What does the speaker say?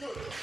Good.